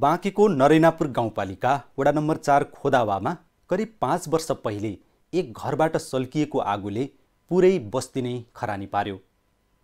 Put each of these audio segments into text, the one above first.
बाँकेको नरेनापुर गाउँपालिका वडा नम्बर चार खोदावामा करिब पाँच वर्ष पहिले एक घरबाट सल्किएको आगोले पुरै बस्ती नै खरानी पार्यो।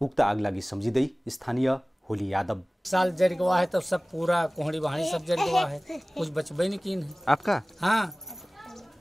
उक्त आगलागी सम्झिँदै स्थानीय होली यादव। साल जर गवा है तब सब पूरा कोहड़ी बहानी सब जर गवा है कुछ बचबे नहीं कीन? है आपका? हाँ।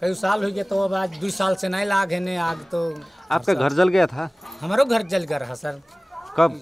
कई साल हो गया तो अब आज दो साल से नहीं लाग है ने आग तो। आपका घर जल गया था? हमारो घर जल गया रहा सर। कब?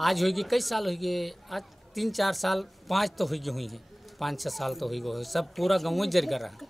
आज होगी कई साल हो गए आज तीन चार साल पाँच तो हुई हुई है। पाँच छः साल तो हुई गए सब पूरा गाँव ही जल गया रहा।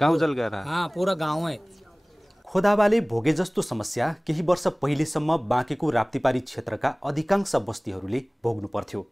गाउँ जल गया रहा? हाँ पूरा गाँव है। खोदावाले भोगे जस्तो समस्या केही वर्ष पहिलेसम्म बाँकेको राप्तीपारी क्षेत्रका अधिकांश बस्तीहरूले भोग्नु पर्थ्यो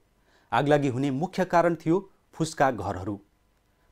आगलागी हुने मुख्य कारण थियो फुस्का घरहरू।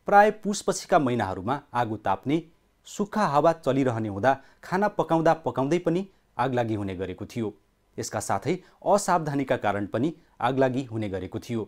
प्राय पुसपछिका महिनाहरूमा आगो ताप्ने सुक्खा हावा चलिरहने हुँदा खाना पकाउँदा पकाउँदै पनि आगलागी हुने गरेको थियो। यसका साथै असावधानीका कारण पनि आगलागी हुने गरेको थियो।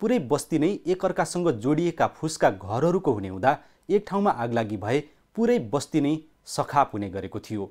पुरै बस्ती नै एकअर्कासँग जोडिएका फुसका घरहरूको हुने हुँदा एक ठाउँमा आगलागी भए पुरै बस्ती नै सखाप हुने गरेको थियो।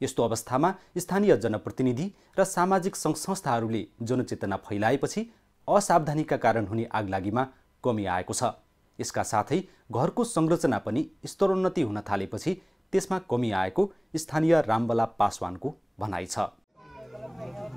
यस्तो अवस्थामा स्थानीय जनप्रतिनिधि र सामाजिक सङ्घ संस्थाहरूले जनचेतना फैलाएपछि असावधानीका कारण हुने आगलागीमा कमी आएको छ। यसका साथै घरको संरचना पनि स्तरोन्नति हुन थालेपछि त्यसमा कमी आएको स्थानीय रामबला पासवानको भनाइ छ।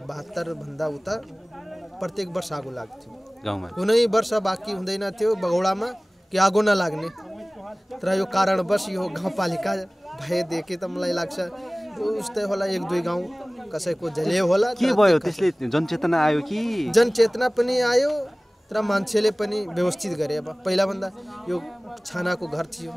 बहत्तरभन्दा उता प्रत्येक वर्ष आगो लाग्थ्यो। गाउँमा? कुनै वर्ष बाँकी हुँदैन थियो बगौडामा कि आगो नलाग्ने। तर यो कारणवश यो गाउँपालिका भएदेखि त मलाई लाग्छ उस्तै होला एक दुई गाउँ कसैको झले होला के भयो त्यो त्यसले? जनचेतना आयो कि? जनचेतना पनि आयो तर मान्छेले पनि व्यवस्थित गरे। अब पहिलाभन्दा यो छानाको घर थियो।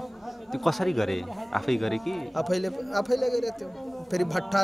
त्यो कसरी गरे? आफै गरे कि? आफैले आफैले गरे त्यो फेरि भट्टा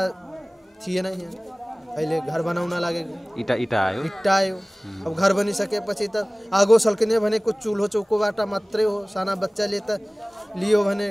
थिएन यहाँ। अहिले घर बनाउन लागेको। इटा इटा आयो। इट्टा आयो। अब घर बनिसकेपछि त आगो सल्किने भनेको चुल्हो चौकोबाट मात्रै हो। साना बच्चाले त लियो भने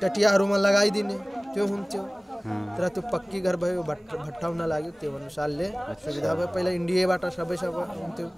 टटियाहरूमा लगाइदिने। त्यो हुन्थ्यो। तर त्यो पक्की घर भयो भट्ट भट्टाउन लाग्यो। त्यो अनुसारले सुविधा भयो। पहिला इन्डियाबाट सबै सबै हुन्थ्यो।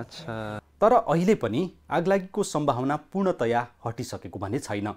अच्छा। तर अहिले पनि आगलागीको सम्भावना पूर्णतया हटिसकेको भने छैन।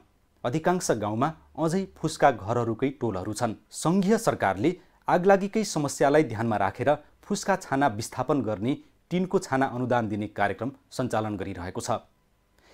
अधिकांश गाउँमा अझै फुस्का घरहरूकै टोलहरू छन्। सङ्घीय सरकारले आगलागीकै समस्यालाई ध्यानमा राखेर फुस्का छाना विस्थापन गर्ने टिनको छाना अनुदान दिने कार्यक्रम सञ्चालन गरिरहेको छ।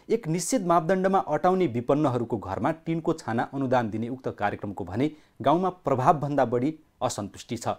एक निश्चित मापदण्डमा अटाउने विपन्नहरूको घरमा टिनको छाना अनुदान दिने उक्त कार्यक्रमको भने गाउँमा प्रभावभन्दा बढी असन्तुष्टि छ।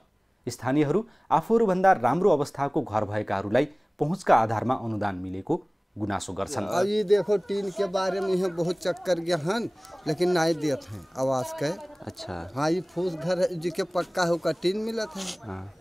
स्थानीयहरू आफूहरूभन्दा राम्रो अवस्थाको घर भएकाहरूलाई पहुँचका आधारमा अनुदान मिलेको गुनासो गर्छन् अब ये देखो टीन के बारे में यहाँ बहुत चक्कर गया हन लेकिन नहीं देत हैं आवास के अच्छा। हाँ ये फूस घर है, जी के पक्का है उसका टीन मिलत है। हाँ।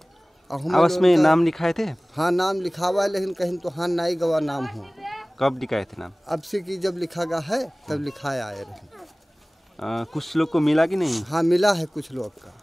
आवास में नाम लिखाए थे? हाँ नाम लिखा हुआ है लेकिन कहीं तो हाँ नहीं गवा नाम हो। कब लिखाए थे नाम? अब से की जब लिखा गया है तब लिखाए आए रहे। आ, कुछ लोग को मिला कि नहीं? हाँ मिला है कुछ लोग का।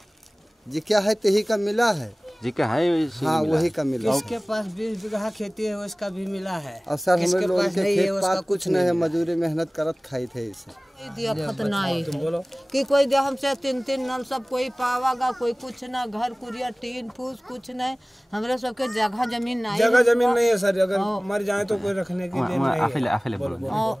जी क्या है तही का मिला है? जी का है हाँ वही का मिला। है किसके पास बीस बीघा खेती है उसका भी मिला है। और सर किसके हमें लोगों के खेत उसका पात कुछ नहीं है मजदूरी मेहनत करत खाई थे इसे। दिया नहीं है। कि कोई दे हमसे तीन तीन नल सब कोई पावागा कोई कुछ ना घर कुरिया टीन फूस कुछ नहीं। हमारे सबके जगह ज़मीन नहीं। जगह ज़मीन नहीं है सर अगर मर जाए तो कोई रखने की बोल्नु और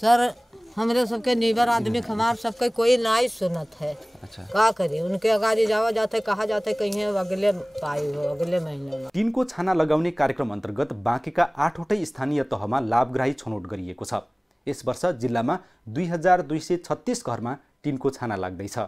सर हमरे सबके नीबर आदमी हमार सबके कोई नहीं सुनत है। अच्छा। का करी? उनके अगाडि जावा जाते कहा जाते कहीं अगले पाई हो अगले महीने में। टिनको छाना लगाउने कार्यक्रम अन्तर्गत बाँकेका आठवटै स्थानीय तहमा लाभग्राही छनौट गरिएको छ। यस वर्ष जिल्लामा दुई हजार दुई सय छत्तिस घरमा टिनको छाना लाग्दैछ।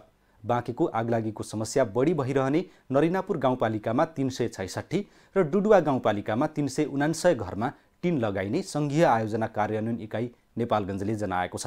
बाँकेको आगलागीको समस्या बढी भइरहने नरिनापुर गाउँपालिकामा तिन सय छैसठी र डुडुवा गाउँपालिकामा तिन सय उनान्सय घरमा टिन लगाइने सङ्घीय आयोजना कार्यान्वयन इकाइ नेपालगञ्जले जनाएको छ।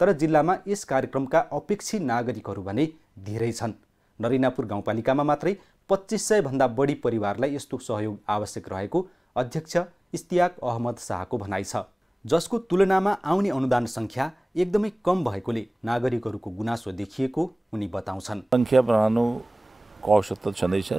तर जिल्लामा यस कार्यक्रमका अपेक्षी नागरिकहरू भने धेरै छन्। नरिनापुर गाउँपालिकामा मात्रै पच्चिस सयभन्दा बढी परिवारलाई यस्तो सहयोग आवश्यक रहेको अध्यक्ष इस्तियाक अहमद शाहको भनाइ छ। जसको तुलनामा आउने अनुदान सङ्ख्या एकदमै कम भएकोले नागरिकहरूको गुनासो देखिएको उनी बताउँछन्। सङ्ख्या बढाउनुको आवश्यकता छँदैछ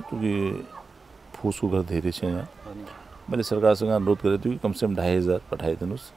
फुसको घर धेरै छ यहाँ। मैले सरकारसँग अनुरोध गरेको थिएँ कि कमसेकम ढाई हजार पठाइदिनुहोस्।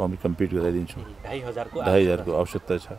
हामी कम्प्लिट गराइदिन्छौँ ढाई हजारको आवश्यकता छ।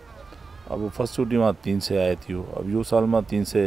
अब फर्स्टचोटिमा तिन सय आएको थियो। अब यो सालमा तिन सय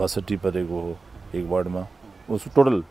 बसठी परेको हो एक वार्डमा। उस टोटल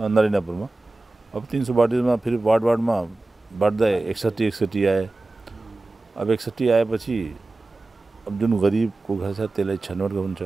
अ, नरेनापुरमा अब तिन सय वार्डमा फेरि वार्ड वार्डमा बढ्दै एकसट्ठी एकसट्ठी आए। अब एकसट्ठी आएपछि अब जुन गरिबको घर छ त्यसलाई छनौट हुन्छ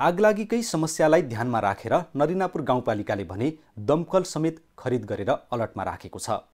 आगलागीकै समस्यालाई ध्यानमा राखेर नरिनापुर गाउँपालिकाले भने दमकल समेत खरिद गरेर अलर्टमा राखेको छ।